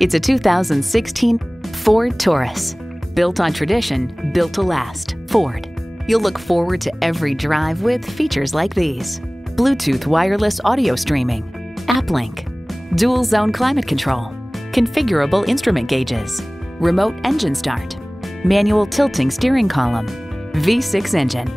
It's a 2016 Ford Taurus. Built on tradition, built to last. Ford. You'll look forward to every drive with features like these. Bluetooth wireless audio streaming, AppLink, dual zone climate control, configurable instrument gauges, remote engine start, manual tilting steering column, V6 engine,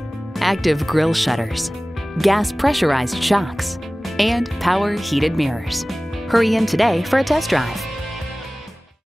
active grille shutters, gas pressurized shocks, and power heated mirrors. Hurry in today for a test drive.